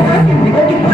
ஓடி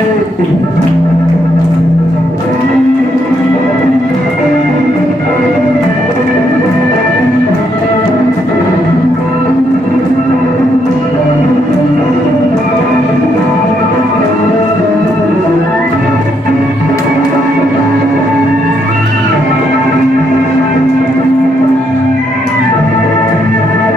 Hey.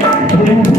Thank you.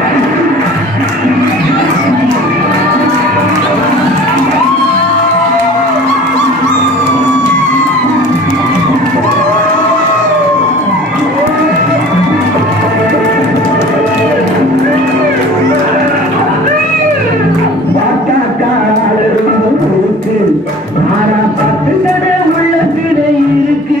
உள்ளத்திலே இருக்கு.